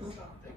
Huh?